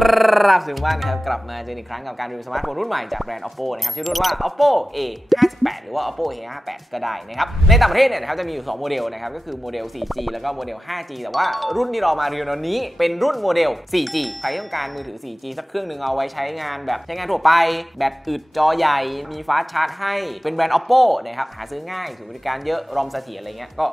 ครับถึงว่างนะครับ กลับมาเจออีกครั้งกับการรีวิวสมาร์ทโฟนรุ่นใหม่จากแบรนด์ oppo นะครับ ชื่อรุ่นว่า oppo a 58หรือว่า oppo a 58ก็ได้นะครับ ในต่างประเทศเนี่ยนะครับจะมีอยู่ 2 โมเดลนะครับ ก็คือโมเดล 4G แล้วก็โมเดล 5G แต่ว่ารุ่นที่เรามารีวิวนนี้เป็นรุ่นโมเดล 4G ใครต้องการมือถือ 4G สักเครื่องหนึ่งเอาไว้ใช้งานแบบใช้งานทั่วไป แบตอึดจอใหญ่ มี fast charge ให้ เป็นแบรนด์ oppo นะครับ หาซื้อง่ายศูนย์บริการเยอะ ROM เสถียรอะไรเงี้ย ก็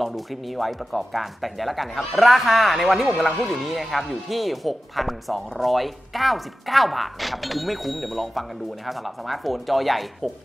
ลองดูคลิปนี้ไว้ประกอบการตัดสินใจแล้วกันนะครับ ราคาในวันที่ผมกำลังพูดอยู่นี้นะครับอยู่ที่6,299 บาทนะครับคุ้มไม่คุ้มเดี๋ยวมาลองฟังกันดูนะครับสำหรับสมาร์ทโฟนจอใหญ่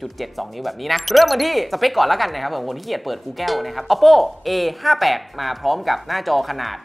6.72 นิ้วแบบนี้นะเริ่มกันที่สเปคก่อนแล้วกันนะครับผมคนที่เกียดเปิด Google นะครับ oppo a 58มาพร้อมกับหน้าจอขนาด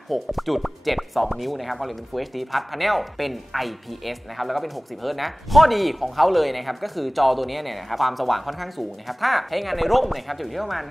6.72 นิ้วนะครับความเอียดเป็น Full HD Plus Panel เป็น IPS นะครับแล้วก็เป็น 60 Hz นะข้อดีของเขาเลยนะครับก็คือจอตัวนี้เนี่ยนะครับความสว่างค่อนข้างสูงนะครับถ้าใช้งานในร่มนะครับจะอยู่ที่ประมาณ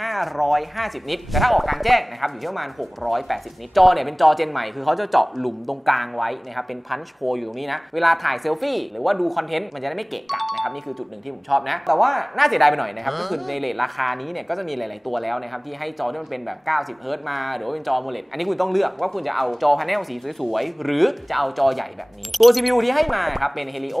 550 นิตแต่ถ้าออกกลางแจ้งนะครับอยู่ที่ประมาณ 680 nit จอเนี่ยเป็นจอ gen ใหม่คือเขาจะเจาะหลุมตรงกลางไว้นะครับเป็น punch hole อยู่ตรงนี้นะ เวลาถ่ายเซลฟี่หรือว่าดูคอนเทนต์มันจะได้ไม่เกะกะนะครับนี่คือจุดหนึ่งที่ผมชอบนะ แต่ว่าน่าเสียดายไปหน่อยนะครับก็คือใน rate ราคานี้เนี่ยก็จะมีหลาย ๆ ตัวแล้วนะครับที่ให้จอที่มันเป็นแบบ 90เฮิร์ตซ์มาหรือว่าเป็นจอ AMOLED อันนี้คุณต้องเลือกว่าคุณจะเอาจอ panel สีสวย ๆ หรือจะเอาจอใหญ่แบบนี้ ตัว CPU ที่ให้มาครับเป็น Helio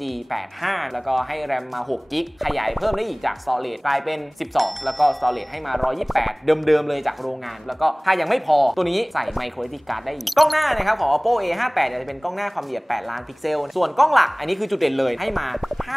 G85 แล้วก็ให้แรมมา6 GB ขยายเพิ่มได้อีกจาก Solid กลายเป็น 12 แล้วก็ Solid ให้มา 128 เดิม ๆ เลยจากโรงงาน แล้วก็ถ้ายังไม่พอตัวนี้ใส่ Micro SD card ได้อีก กล้องหน้านะครับของ Oppo A58 เนี่ยจะเป็นกล้องหน้าความละเอียด8 ล้านพิกเซล ส่วนกล้องหลักอันนี้คือจุดเด่นเลยให้มา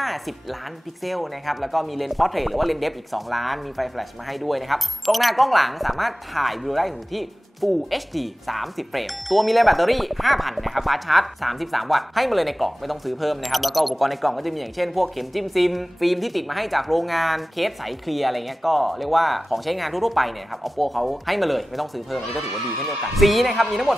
50 ล้านพิกเซลนะครับ แล้วก็มีเลนส์ portrait หรือว่าเลนส์ depth อีก 2 ล้าน มีไฟแฟลชมาให้ด้วยนะครับ กล้องหน้ากล้องหลังสามารถถ่ายวิดีโอได้ถึงที่ Full HD 30 เฟรม ตัวมีแรงแบตเตอรี่ 5,000 นะครับ fast charge 33 วัตต์ ให้มาเลยในกล่องไม่ต้องซื้อเพิ่มนะครับ แล้วก็อุปกรณ์ในกล่องก็จะมีอย่างเช่น พวกเข็มจิ้มซิม ฟิล์มที่ติดมาให้จากโรงงาน เคสใส clear อะไรเงี้ย ก็เรียกว่าของใช้งานทั่วๆไปเนี่ยครับ Oppo เขาให้มาเลยไม่ต้องซื้อเพิ่ม อันนี้ก็ถือว่าดีเช่นเดียวกัน สีนะครับ มีทั้งหมด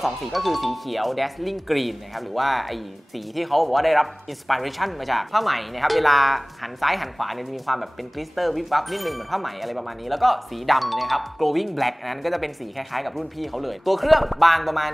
2 สีก็คือสีเขียว dazzling green นะครับหรือว่าไอ้สีที่เขาบอกว่าได้รับ inspiration มาจากผ้าไหมนะครับเวลาหันซ้ายหันขวาเนี่ยจะมีความแบบเป็น glitter วิบวับนิดนึงเหมือนผ้าไหมอะไรประมาณนี้แล้วก็สีดำนะครับ glowing black นั้นก็จะเป็นสีคล้ายๆกับรุ่นพี่เขาเลย ตัวเครื่องบางประมาณ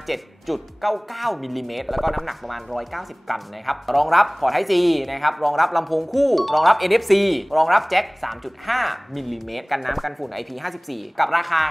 7.99มิลลิเมตรแล้วก็น้ำหนักประมาณ 190 กรัมนะครับ รองรับพอร์ต Type C นะครับ รองรับลำโพงคู่ รองรับ NFC รองรับแจ็ค 3.5มิลลิเมตรกันน้ำกันฝุ่น IP54 กับราคา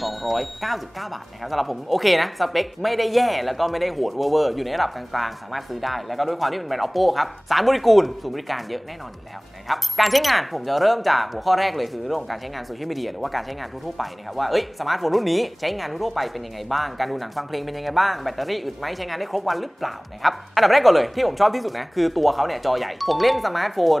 6,299 บาทนะครับสำหรับผมโอเคนะ สเปคไม่ได้แย่แล้วก็ไม่ได้โหดเวอร์อยู่ในระดับกลางๆ สามารถซื้อได้ แล้วก็ด้วยความที่เป็นแบรนด์ Oppo ครับ สารบริกูลศูนบริการเยอะแน่นอนอยู่แล้วนะครับ การใช้งานผมจะเริ่มจากหัวข้อแรกเลยคือเรื่องของการใช้งานโซเชียลมีเดียหรือว่าการใช้งานทั่วๆไปนะครับว่าเอ้ยสมาร์ทโฟนรุ่นนี้ใช้งานทั่วๆไปเป็นยังไงบ้างการดูหนังฟังเพลงเป็นยังไงบ้างแบตเตอรี่อึดไหมใช้งานได้ครบวันหรือเปล่านะครับอันดับแรกก่อนเลยที่ผมชอบที่สุดนะคือตัวเขาเนี่ยจอใหญ่ผมเล่นสมาร์ทโฟน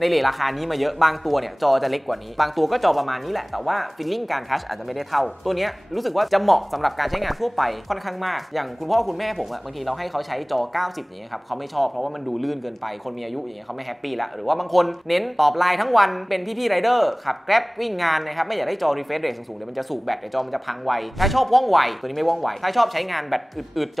ใน rate ราคานี้มาเยอะบางตัวเนี่ยจอจะเล็กกว่านี้ บางตัวก็จอประมาณนี้แหละแต่ว่า feeling การ touch อาจจะไม่ได้เท่า ตัวนี้รู้สึกว่าจะเหมาะสำหรับการใช้งานทั่วไปค่อนข้างมากอย่างคุณพ่อคุณแม่ผมอะบางทีเราให้เขาใช้จอ 90 อย่างเงี้ยครับเขาไม่ชอบเพราะว่ามันดูลื่นเกินไปคนมีอายุอย่างเงี้ยเขาไม่ happy ละหรือว่าบางคนเน้นตอบไลน์ทั้งวันเป็นพี่ๆไรเดอร์ขับแกร็บวิ่งงานนะครับไม่อยากได้จอ refresh rate สูงๆเดี๋ยวมันจะสูบแบตเดี๋ยวจอมันจะพังไวถ้าชอบว่องไวตัวนี้ไม่ว่องไวถ้าชอบใช้งานแบตอึดๆจ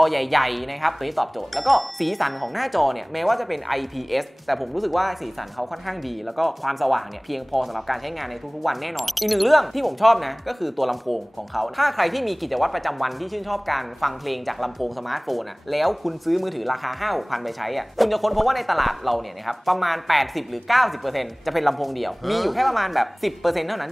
อใหญ่ๆนะครับตัวนี้ตอบโจทย์ แล้วก็สีสันของหน้าจอเนี่ยแม้ว่าจะเป็น IPS แต่ผมรู้สึกว่าสีสันเขาค่อนข้างดี แล้วก็ความสว่างเนี่ยเพียงพอสำหรับการใช้งานในทุกๆวันแน่นอน อีกหนึ่งเรื่องที่ผมชอบนะก็คือตัวลำโพงของเขา ถ้าใครที่มีกิจวัตรประจำวันที่ชื่นชอบการฟังเพลงจากลำโพงสมาร์ทโฟนอะแล้วคุณซื้อมือถือราคา5 6พันไปใช้อะคุณจะค้นพบว่าในตลาดเราเนี่ยนะครับประมาณ 80 หรือ 90%จะเป็นลำโพงเดียว มีอยู่แค่ประมาณแบบ 10%เท่านั้น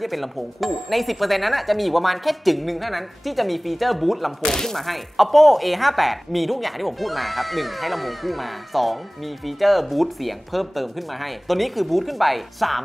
ที่เป็นลำโพงคู่ใน 10%นั้นจะมีอยู่ประมาณแค่จึงหนึ่งเท่านั้นที่จะมีฟีเจอร์บูตลำโพงขึ้นมาให้ Oppo A58 มีทุกอย่างที่ผมพูดมาครับ 1 ให้ลำโพงคู่มา 2 มีฟีเจอร์บูตเสียงเพิ่มเติมขึ้นมาให้ ตัวนี้คือบูตขึ้นไป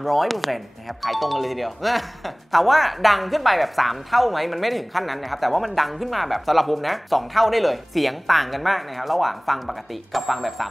300%นะครับ ขายตรงกันเลยทีเดียว ถามว่าดังขึ้นไปแบบ 3 เท่าไหม มันไม่ถึงขั้นนั้นนะครับ แต่ว่ามันดังขึ้นมาแบบสำหรับผมนะ 2 เท่าได้เลย เสียงต่างกันมากนะครับ ระหว่างฟังปกติกับฟังแบบ 300%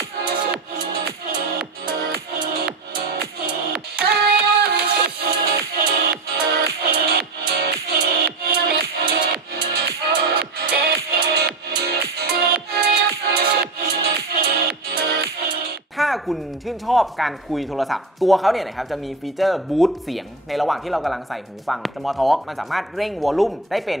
คุณชื่นชอบการคุยโทรศัพท์ ตัวเขาเนี่ยนะครับจะมีฟีเจอร์ boost เสียง ในระหว่างที่เรากำลังใส่หูฟัง Small Talk มันสามารถเร่ง volume ได้เป็น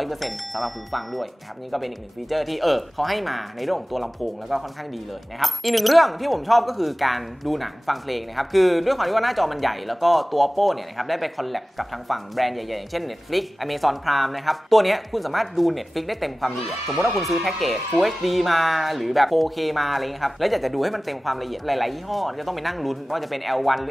200%สำหรับหูฟังด้วยนะครับนี่ก็เป็นอีกหนึ่งฟีเจอร์ที่เออเขาให้มาในเรื่องของตัวลำโพงแล้วก็ค่อนข้างดีเลยนะครับอีกหนึ่งเรื่องที่ผมชอบก็คือการดูหนังฟังเพลงนะครับคือด้วยความที่ว่าหน้าจอมันใหญ่แล้วก็ตัว Oppo เนี่ยนะครับได้ไป collab กับทางฝั่งแบรนด์ใหญ่ๆอย่างเช่น Netflix Amazon Prime นะครับตัวเนี้ยคุณสามารถดู Netflix ได้เต็มความละเอียดสมมติว่าคุณซื้อแพ็กเกจ Full HD มา หรือแบบ 4K มาอะไรเงี้ยครับแล้วอยากจะดูให้มันเต็มความละเอียดหลาย ๆ ยี่ห้อจะต้องไปนั่งลุ้นว่าจะเป็น L1 หรื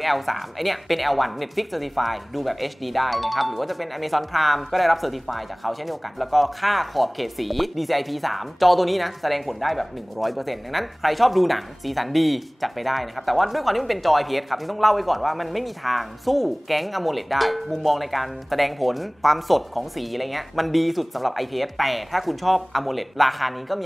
อ L3 ไอเนี้ยเป็น L1 Netflix Certify ดูแบบ HD ได้นะครับ หรือว่าจะเป็น Amazon Prime ก็ได้รับ Certify จากเขาเช่นเดียวกัน แล้วก็ค่าขอบเขตสี DCI P3 จอตัวนี้นะ แสดงผลได้แบบ 100%ดังนั้นใครชอบดูหนังสีสันดีจัดไปได้นะครับ แต่ว่าด้วยความที่มันเป็นจอ IPS ครับที่ต้องเล่าไว้ก่อนว่ามันไม่มีทางสู้แก๊ง AMOLED ได้ มุมมองในการแสดงผลความสดของสีอะไรเงี้ยมันดีสุดสำหรับ IPS แต่ถ้าคุณชอบ AMOLED ราคานี้ก็มี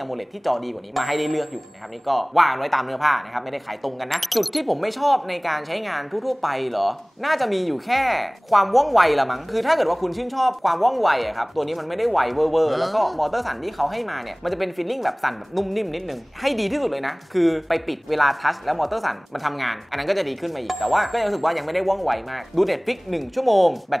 AMOLED ที่จอดีกว่านี้มาให้ได้เลือกอยู่นะครับนี่ก็ว่าไว้ตามเนื้อผ้านะครับไม่ได้ขายตรงกันนะ จุดที่ผมไม่ชอบในการใช้งานทั่วๆไปเหรอ น่าจะมีอยู่แค่ความว่องไวละมั้ง คือถ้าเกิดว่าคุณชื่นชอบความว่องไวอะครับ ตัวนี้มันไม่ได้ไวเวอร์ๆแล้วก็มอเตอร์สั่นที่เขาให้มาเนี่ย มันจะเป็น feeling แบบสั่นแบบนุ่มนิ่มนิดนึง ให้ดีที่สุดเลยนะ คือไปปิดเวลา touch แล้วมอเตอร์สั่นมันทำงาน อันนั้นก็จะดีขึ้นมาอีก แต่ว่าก็ยังรู้สึกว่ายังไม่ได้ว่องไวมาก ดู Netflix 1ชั่วโมง แบต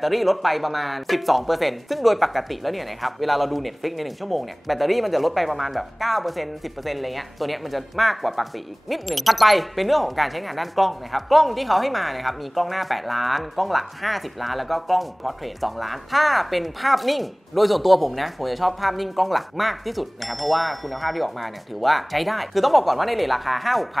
เตอรี่ลดไปประมาณ 12%ซึ่งโดยปกติแล้วเนี่ยนะครับเวลาเราดู Netflix ใน 1 ชั่วโมงเนี่ยแบตเตอรี่มันจะลดไปประมาณแบบ9% 10%อะไรเงี้ยตัวเนี้ยมันจะมากกว่าปกติอีกนิดหนึ่งถัดไปเป็นเรื่องของการใช้งานด้านกล้องนะครับ กล้องที่เขาให้มานะครับ มีกล้องหน้า 8 ล้าน กล้องหลัก 50 ล้าน แล้วก็กล้อง Portrait 2ล้าน ถ้าเป็นภาพนิ่ง โดยส่วนตัวผมนะ ผมจะชอบภาพนิ่งกล้องหลักมากที่สุดนะครับ เพราะว่าคุณภาพที่ออกมาเนี่ยถือว่าใช้ได้ คือต้องบอกก่อนว่าในเรทราคา 5 6พั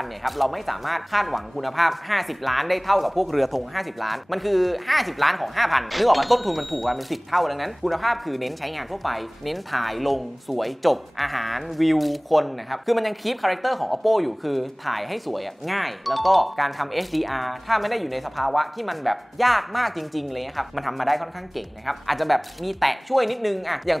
นเนี่ยครับ เราไม่สามารถคาดหวังคุณภาพ 50 ล้านได้เท่ากับพวกเรือธง 50 ล้าน มันคือ 50 ล้านของ 5,000นึกออกมาต้นทุนมันถูกกันเป็น10เท่าดังนั้น คุณภาพคือเน้นใช้งานทั่วไป เน้นถ่ายลงสวยจบอาหารวิวคนนะครับคือมันยัง keep character ของ oppo อยู่คือถ่ายให้สวยเนี่ยง่าย แล้วก็การทำ HDR ถ้าไม่ได้อยู่ในสภาวะที่มันแบบยากมากจริง ๆ เลยครับ มันทำมาได้ค่อนข้างเก่งนะครับ อาจจะแบบมีแตะช่วยนิดนึงอะอย่าง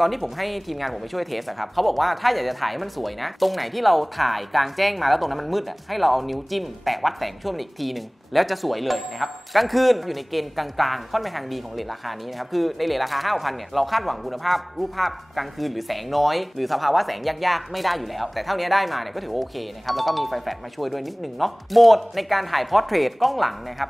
ตอนที่ผมให้ทีมงานผมไปช่วย test อะครับเขาบอกว่าถ้าอยากจะถ่ายให้มันสวยนะ ตรงไหนที่เราถ่ายกลางแจ้งมาแล้วตรงนั้นมันมืดอะให้เราเอานิ้วจิ้มแตะวัดแสงช่วงอีกทีหนึ่งแล้วจะสวยเลยนะครับกลางคืนอยู่ในเกณฑ์กลางๆ ค่อนไปทางดีของ rate ราคานี้นะครับคือใน rate ราคา 5 0 0 0เนี่ยเราคาดหวังคุณภาพรูปภาพกลางคืนหรือแสงน้อย หรือสภาวะแสงยากๆ ไม่ได้อยู่แล้ว แต่เท่านี้ได้มาเนี่ยก็ถือโอเคนะครับแล้วก็มีไฟแฟลชมาช่วยด้วยนิดนึงเนาะโหมดในการถ่าย portrait กล้องหลังนะครับ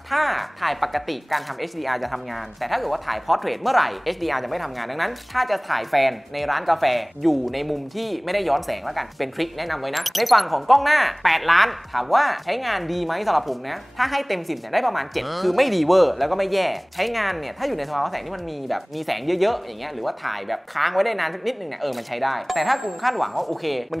ถ้าถ่ายปกติการทำ HDR จะทำงาน แต่ถ้าเกิดว่าถ่าย portrait เมื่อไหร่ HDR จะไม่ทำงานดังนั้น ถ้าจะถ่ายแฟนในร้านกาแฟอยู่ในมุมที่ไม่ได้ย้อนแสงแล้วกันเป็น trick แนะนำไว้นะในฝั่งของกล้องหน้า 8 ล้าน ถามว่าใช้งานดีไหมสำหรับผมนะถ้าให้เต็ม10เนี่ยได้ประมาณ 7 คือไม่ดีเวอร์ แล้วก็ไม่แย่ใช้งานเนี่ยถ้าอยู่ในสภาวะแสงที่มันมีแบบมีแสงเยอะๆอย่างเงี้ยหรือว่าถ่ายแบบค้างไว้ได้นานสักนิดนึงเนี่ยเออมันใช้ได้ แต่ถ้าคุณคาดหวังว่าโอเค มัน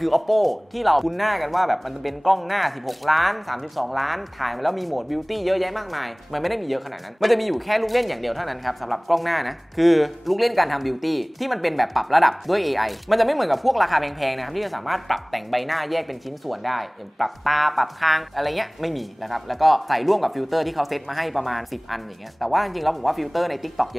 คือ oppo ที่เราคุ้นหน้ากันว่าแบบมันเป็นกล้องหน้า 16 ล้าน 32 ล้าน ถ่ายมาแล้วมีโหมด beauty เยอะแยะมากมาย มันไม่ได้มีเยอะขนาดนั้น มันจะมีอยู่แค่ลูกเล่นอย่างเดียวเท่านั้นครับสำหรับกล้องหน้านะ คือลูกเล่นการทำ beauty ที่มันเป็นแบบปรับระดับด้วย AI มันจะไม่เหมือนกับพวกราคาแพงๆนะครับที่จะสามารถปรับแต่งใบหน้าแยกเป็นชิ้นส่วนได้อย่างปรับตาปรับคางอะไรเงี้ยไม่มีนะครับแล้วก็ใส่ร่วมกับฟิลเตอร์ที่เขาเซตมาให้ประมาณ 10 อันอย่างเงี้ยแต่ว่าจริงๆแล้วผมว่าฟิลเตอร์ใน TikTok เย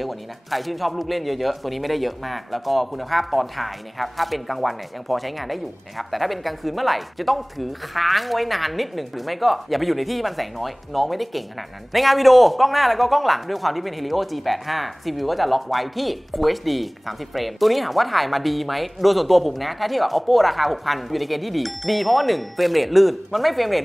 อะกว่านี้นะใครชื่นชอบลูกเล่นเยอะๆตัวนี้ไม่ได้เยอะมาก แล้วก็คุณภาพตอนถ่ายนะครับถ้าเป็นกลางวันเนี่ยยังพอใช้งานได้อยู่นะครับแต่ถ้าเป็นกลางคืนเมื่อไหร่จะต้องถือค้างไว้นานนิดหนึ่งหรือไม่ก็อย่าไปอยู่ในที่มันแสงน้อยน้องไม่ได้เก่งขนาดนั้น ในงานวิดีโอกล้องหน้าแล้วก็กล้องหลังด้วยความที่เป็น Helio G85 CPU ก็จะล็อกไว้ที่ Full HD 30 เฟรมตัวนี้ถามว่าถ่ายมาดีไหมโดยส่วนตัวผมนะ ถ้าเทียบกับ Oppo ราคา 6,000 อยู่ในเกณฑ์ที่ดี ดีเพราะว่า1 frame rate ลื่น มันไม่ frame rate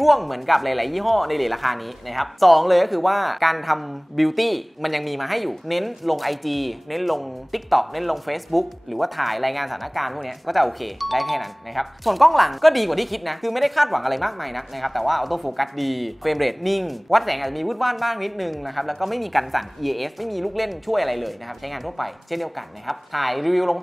ร่วงเหมือนกับหลาย ๆ ยี่ห้อใน rate ราคานี้นะครับสองเลยก็คือว่าการทำ beauty มันยังมีมาให้อยู่ เน้นลง IG เน้นลง TikTok เน้นลง Facebook หรือว่าถ่ายรายงานสถานการณ์พวกนี้ก็จะโอเคได้แค่นั้นนะครับส่วนกล้องหลังก็ดีกว่าที่คิดนะ คือไม่ได้คาดหวังอะไรมากมายนะนะครับแต่ว่า auto focus ดี frame rate นิ่ง วัดแสงอาจจะมีวูบวาบบ้างนิดนึงนะครับแล้วก็ไม่มีการสั่น EIS ไม่มีลูกเล่นช่วยอะไรเลยนะครับใช้งานทั่วไปเช่นเดียวกันนะครับถ่ายรีวิวลง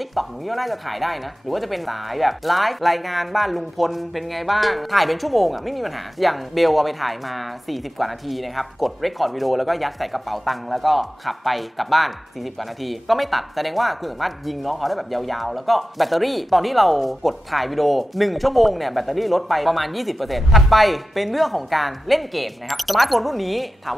TikTok หนูก็น่าจะถ่ายได้นะหรือว่าจะเป็นสายแบบไลฟ์รายงานบ้านลุงพลเป็นไงบ้างถ่ายเป็นชั่วโมงอะไม่มีปัญหาอย่างเบลเอาไปถ่ายมา 40 กว่านาทีนะครับกด record วิดีโอแล้วก็ยัดใส่กระเป๋าตังค์แล้วก็ขับไปกลับบ้าน 40 กว่านาที ก็ไม่ตัดแสดงว่าคุณสามารถยิงน้องเขาได้แบบยาวๆ แล้วก็แบตเตอรี่ตอนที่เรากดถ่ายวิดีโอ 1 ชั่วโมงเนี่ยแบตเตอรี่ลดไปประมาณ 20%ถัดไปเป็นเรื่องของการเล่นเกมนะครับสมาร์ทโฟนรุ่นนี้ถาม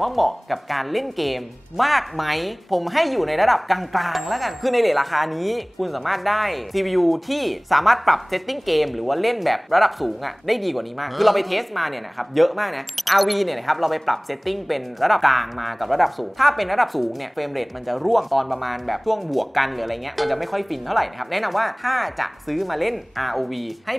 ว่าเหมาะกับการเล่นเกมมากไหม ผมให้อยู่ในระดับกลางๆ แล้วกัน คือใน rate ราคานี้คุณสามารถได้ CPU ที่สามารถปรับ setting เกมหรือว่าเล่นแบบระดับสูงอะได้ดีกว่านี้มาก คือเราไป test มาเนี่ยนะครับเยอะมากนะ RV เนี่ยนะครับเราไปปรับ setting เป็นระดับกลางมากับระดับสูง ถ้าเป็นระดับสูงเนี่ย frame rate มันจะร่วงตอนประมาณแบบช่วงบวกกันหรืออะไรเงี้ยมันจะไม่ค่อยฟินเท่าไหร่นะครับแนะนำว่าถ้าจะซื้อมาเล่น ROV ให้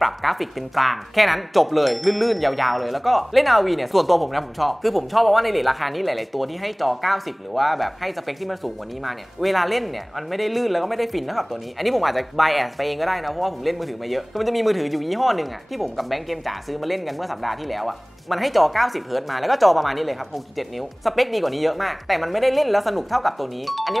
ปรับกราฟิกเป็นกลาง แค่นั้นจบเลยลื่นๆ ยาวๆเลย แล้วก็เล่น ROV เนี่ยส่วนตัวผมนะผมชอบ คือผมชอบเพราะว่าใน rate ราคานี้หลาย ๆ ตัวที่ให้จอ 90 หรือว่าแบบให้สเปคที่มันสูงกว่านี้มาเนี่ยเวลาเล่นเนี่ยมันไม่ได้ลื่นแล้วก็ไม่ได้ฟินเท่ากับตัวนี้ อันนี้ผมอาจจะ bias ไปเองก็ได้นะเพราะว่าผมเล่นมือถือมาเยอะก็มันจะมีมือถืออยู่ยี่ห้อหนึ่งอะที่ผมกับแบงค์เกมจ๋าซื้อมาเล่นกันเมื่อสัปดาห์ที่แล้วอะ มันให้จอ 90เฮิรตซ์มาแล้วก็จอประมาณนี้เลยครับ 6.7 นิ้ว สเปคดีกว่านี้เยอะมาก แต่มันไม่ได้เล่นแล้วสนุกเท่ากับตัวนี้ อันนี้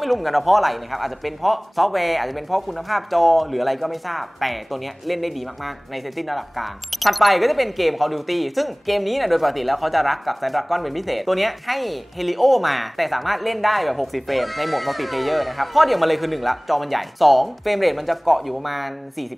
ไม่รู้เหมือนกันว่าเพราะอะไรนะครับ อาจจะเป็นเพราะซอฟต์แวร์ อาจจะเป็นเพราะคุณภาพจอหรืออะไรก็ไม่ทราบ แต่ตัวนี้เล่นได้ดีมากๆ ใน setting ระดับกลาง ถัดไปก็จะเป็นเกม Call of Duty ซึ่งเกมนี้เนี่ยโดยปกติแล้วเขาจะรักกับ Snapdragon เป็นพิเศษ ตัวนี้ให้ Helio มา แต่สามารถเล่นได้แบบ 60 เฟรมในโหมด multiplayer นะครับ ข้อเดียวมาเลยคือ1ละจอมันใหญ่ 2 frame rate มันจะเกาะอยู่ประมาณ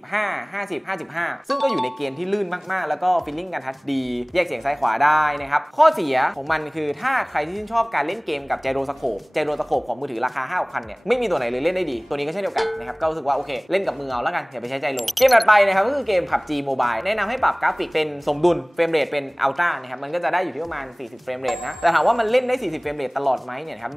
45 50 55 ซึ่งก็อยู่ในเกณฑ์ที่ลื่นมากๆ แล้วก็ feeling การ touch ดี แยกเสียงซ้ายขวาได้นะครับ ข้อเสียของมันคือถ้าใครที่ชื่นชอบการเล่นเกมกับ gyroscope gyroscope ของมือถือราคา5 6 0 0เนี่ยไม่มีตัวไหนเลยเล่นได้ดี ตัวนี้ก็เช่นเดียวกันนะครับก็รู้สึกว่าโอเค เล่นกับมือเอาแล้วกันอย่าไปใช้ gyro เกมถัดไปนะครับก็คือเกม PUBG Mobile แนะนำให้ปรับกราฟิกเป็นสมดุล frame rate เป็น ultra นะครับมันก็จะได้อยู่ที่ประมาณ 40 frame rate นะแต่ถามว่ามันเล่นได้ 40 frame rate ตลอดไหมเนี่ยครับ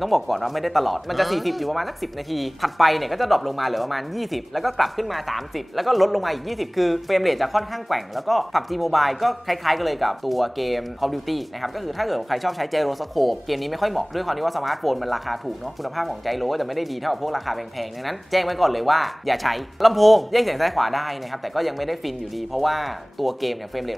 ต้องบอกก่อนว่าไม่ได้ตลอดมันจะ 40 อยู่ประมาณสัก 10 นาที ถัดไปเนี่ยก็จะ drop ลงมาเหลือประมาณ 20 แล้วก็กลับขึ้นมา 30 แล้วก็ลดลงมาอีก 20 คือ frame rate จะค่อนข้างแกว่งแล้วก็ PUBG Mobile ก็คล้ายๆกันเลยกับตัวเกเกม Call of Duty นะครับก็คือถ้าเกิดใครชอบใช้ gyroscope เกมนี้ไม่ค่อยเหมาะด้วยความที่ว่าสมาร์ทโฟนมันราคาถูกเนาะคุณภาพของ gyro ก็จะไม่ได้ดีเท่ากับพวกราคาแพงๆดังนั้นแจ้งไว้ก่อนเลยว่าอย่าใช้ลำโพงแยกเสียงซ้ายขวาได้นะครับแต่ก็ยังไม่ได้ฟินอยู่ดี เพราะว่าตัวเกมเนี่ย frame rate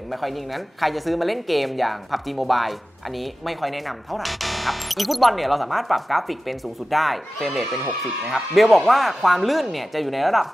มันไม่ค่อยนิ่งนั้นใครจะซื้อมาเล่นเกมอย่าง PUBG Mobile อันนี้ไม่ค่อยแนะนำเท่าไหร่ครับ eFootball เนี่ยเราสามารถปรับกราฟิกเป็นสูงสุดได้frame rate เป็น 60 นะครับ เบลบอกว่าความลื่นเนี่ยจะอยู่ในระดับ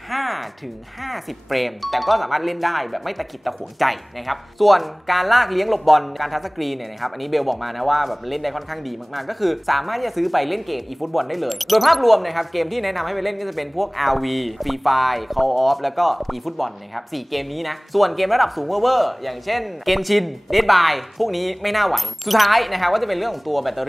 45 ถึง 50 เฟรม แต่ก็สามารถเล่นได้แบบไม่ตะขิดตะขวงใจนะครับ ส่วนการลากเลี้ยงหลบบอลการ touch screen เนี่ยนะครับอันนี้เบลบอกมานะว่าแบบเล่นได้ค่อนข้างดีมากๆ ก็คือสามารถที่จะซื้อไปเล่นเกม eFootball ได้เลย โดยภาพรวมนะครับเกมที่แนะนำให้ไปเล่นก็จะเป็นพวก ROV Free Fire Call of แล้วก็ eFootball นะครับ4เกมนี้นะส่วนเกมระดับสูงเวอร์อย่างเช่น Genshin Dead by พวกนี้ไม่น่าไหว สุดท้ายนะครับก็จะเป็นเรื่องของตัวแบตเตอ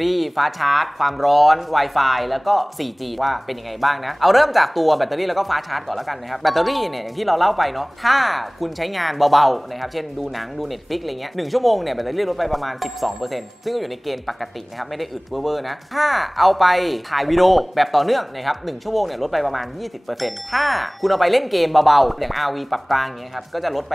รี่ fast charge ความร้อน Wi-Fi แล้วก็ 4G ว่าเป็นยังไงบ้างนะ เอาเริ่มจากตัวแบตเตอรี่แล้วก็ fast charge ก่อนแล้วกันนะครับ แบตเตอรี่เนี่ยอย่างที่เราเล่าไปเนาะ ถ้าคุณใช้งานเบาๆนะครับ เช่นดูหนังดู Netflix อะไรเงี้ย 1 ชั่วโมงเนี่ยแบตเตอรี่ลดไปประมาณ 12%ซึ่งก็อยู่ในเกณฑ์ปกตินะครับไม่ได้อึดเวอร์ๆนะถ้าเอาไปถ่ายวิดีโอแบบต่อเนื่องนะครับ 1 ชั่วโมงเนี่ยลดไปประมาณ 20%ถ้าคุณเอาไปเล่นเกมเบาๆอย่าง RV ปรับกลางเงี้ยครับก็จะลดไป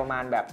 ประมาณแบบ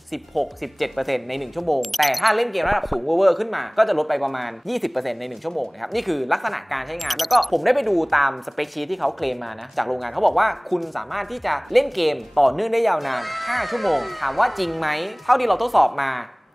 16-17%ใน 1 ชั่วโมง แต่ถ้าเล่นเกมระดับสูงเวอร์ๆขึ้นมา ก็จะลดไปประมาณ 20%ใน 1 ชั่วโมงนะครับ นี่คือลักษณะการใช้งาน แล้วก็ผมได้ไปดูตามสเปคชีทที่เขาเคลมมานะ จากโรงงานเขาบอกว่าคุณสามารถที่จะเล่นเกมต่อเนื่องได้ยาวนาน 5 ชั่วโมง ถามว่าจริงไหม เท่าที่เราทดสอบมา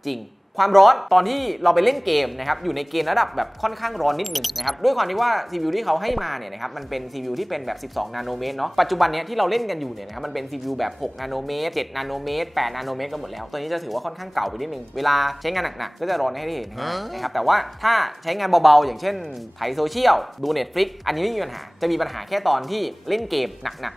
จริง ความร้อนตอนที่เราไปเล่นเกมนะครับอยู่ในเกณฑ์ระดับแบบค่อนข้างร้อนนิดหนึงนะครับด้วยความที่ว่า CPU ที่เขาให้มาเนี่ยนะครับมันเป็น CPU ที่เป็นแบบ 12 นาโนเมตรเนาะปัจจุบันเนี้ยที่เราเล่นกันอยู่เนี่ยนะครับมันเป็น CPU แบบ 6 นาโนเมตร 7 นาโนเมตร 8 นาโนเมตรกันหมดแล้ว ตัวนี้จะถือว่าค่อนข้างเก่าไปนิดนึง เวลาใช้งานหนักๆก็จะร้อนให้ได้เห็นนะครับแต่ว่าถ้าใช้งานเบาๆ อย่างเช่นไถโซเชียลดู Netflix อันนี้ไม่มีปัญหาจะมีปัญหาแค่ตอนที่เล่นเกมหนัก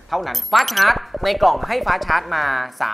ๆ เท่านั้น fast charge ในกล่องให้ fast charge มา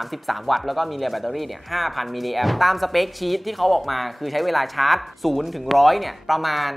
33 วัตต์ แล้วก็มีเรียแบตเตอรี่เนี่ย 5,000 มิลลิแอมป์ตาม spec sheet ที่เขาออกมา คือใช้เวลาชาร์จ 0 ถึง 100 เนี่ย ประมาณ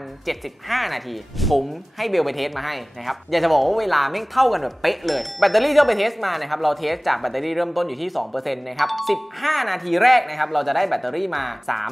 75 นาที ผมให้เบลไป test มาให้นะครับ อยากจะบอกว่าเวลาแม่งเท่ากันแบบเป๊ะเลย แบตเตอรี่ที่เราไป test มานะครับ เรา test จากแบตเตอรี่เริ่มต้นอยู่ที่ 2%นะครับ 15 นาทีแรกนะครับ เราจะได้แบตเตอรี่มา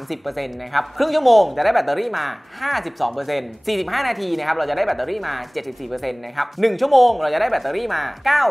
30%นะครับ ครึ่งชั่วโมงจะได้แบตเตอรี่มา 52% 45 นาทีนะครับ เราจะได้แบตเตอรี่มา 74%นะครับ 1 ชั่วโมงเราจะได้แบตเตอรี่มา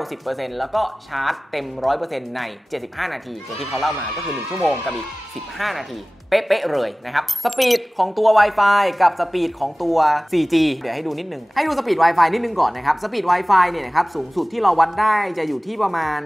90%แล้วก็ชาร์จเต็ม 100%ใน 75 นาทีอย่างที่เขาเล่ามาก็คือ 1 ชั่วโมงกับอีก 15 นาทีเป๊ะ ๆ เลยนะครับ speed ของตัว Wi-Fi กับสปีดของตัว 4G เดี๋ยวให้ดูนิดนึง ให้ดูสปีด Wi-Fi นิดนึงก่อนนะครับ สปีด Wi-Fi เนี่ยนะครับสูงสุดที่เราวัดได้จะอยู่ที่ประมาณ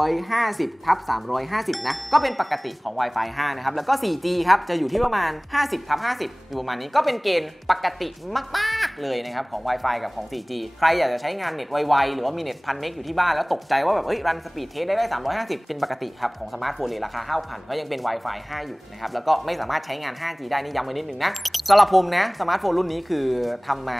350ทับ350 นะ ก็เป็นปกติของ Wi-Fi 5 นะครับ แล้วก็ 4G ครับ จะอยู่ที่ประมาณ 50ทับ50 อยู่ประมาณนี้ก็เป็นเกณฑ์ปกติมาก ๆ เลยนะครับของ Wi-Fi กับของ 4G ใครอยากจะใช้งานเน็ตไวๆหรือว่ามีเน็ตพันเมกอยู่ที่บ้านแล้วตกใจว่าแบบเฮ้ย run speed test ได้ได้ 350 เป็นปกติครับของสมาร์ทโฟนเลยราคา5,000ก็ยังเป็น Wi-Fi 5 อยู่นะครับแล้วก็ไม่สามารถใช้งาน 5G ได้นี่ย้ำไว้นิดนึงนะสำหรับผมนะสมาร์ทโฟนรุ่นนี้คือทำมา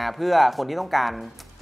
เพื่อคนที่ต้องการ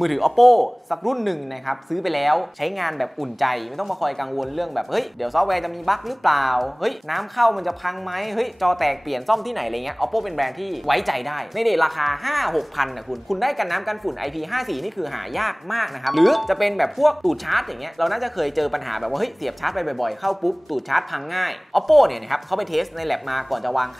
มือถือ oppo สักรุ่นหนึ่งนะครับซื้อไปแล้วใช้งานแบบอุ่นใจ ไม่ต้องมาคอยกังวลเรื่องแบบเฮ้ยเดี๋ยวซอฟต์แวร์จะมี bug หรือเปล่าเฮ้ยน้ำเข้ามันจะพังไหมเฮ้ยจอแตกเปลี่ยนซ่อมที่ไหนอะไรเงี้ย oppo เป็นแบรนด์ที่ไว้ใจได้ไม่ได้ราคา 5 6พันนะคุณคุณได้กันน้ำกันฝุ่น IP54 นี่คือหายากมากนะครับหรือจะเป็นแบบพวกตูดชาร์จอย่างเงี้ยเราน่าจะเคยเจอปัญหาแบบว่าเฮ้ยเสียบชาร์จไปบ่อยๆเข้าปุ๊บตูดชาร์จพังง่าย oppo เนี่ยนะครับเขาไป test ในแลบมาก่อนจะวาง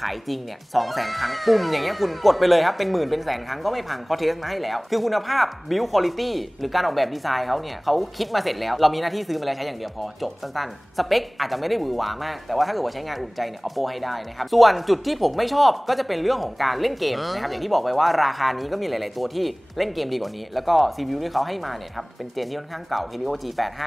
ขายจริงเนี่ย2 0 0 0 0 0ครั้งปุ่มอย่างเงี้ยคุณกดไปเลยครับเป็นหมื่นเป็นแสนครั้งก็ไม่พังเขา test มาให้แล้ว คือคุณภาพบิว build quality หรือการออกแบบดีไซน์เขาเนี่ยเขาคิดมาเสร็จแล้ว เรามีหน้าที่ซื้อมาแล้วใช้อย่างเดียวพอจบสั้นๆ สเปคอาจจะไม่ได้หวือหวามาก แต่ว่าถ้าเกิดว่าใช้งานอุ่นใจเนี่ย oppo ให้ได้นะครับ ส่วนจุดที่ผมไม่ชอบก็จะเป็นเรื่องของการเล่นเกมนะครับ อย่างที่บอกไปว่าราคานี้ก็มีหลาย ๆ ตัวที่เล่นเกมดีกว่านี้ แล้วก็ CPU ที่เขาให้มาเนี่ยครับ เป็นเจนที่ค่อนข้างเก่า Helio G85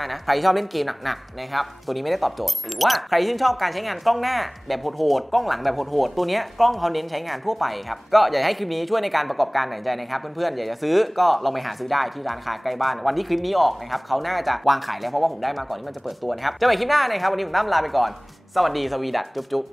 นะ ใครที่ชอบเล่นเกมหนัก ๆ นะครับ ตัวนี้ไม่ได้ตอบโจทย์ หรือว่าใครที่ชอบการใช้งานกล้องหน้าแบบโหดๆ กล้องหลังแบบโหดๆ ตัวเนี้ยกล้องเขาเน้นใช้งานทั่วไปครับ ก็อยากให้คลิปนี้ช่วยในการประกอบการหน่อยใจนะครับ เพื่อนๆ อยากจะซื้อก็ลองไปหาซื้อได้ที่ร้านค้าใกล้บ้าน วันที่คลิปนี้ออกนะครับเขาน่าจะวางขายแล้วเพราะว่าผมได้มาก่อนที่มันจะเปิดตัวนะครับเจอกันคลิปหน้านะครับวันนี้ผมตั้ำลาไปก่อน สวัสดีสวีดัตจุ๊บจุ๊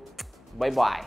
บ๊ายบาย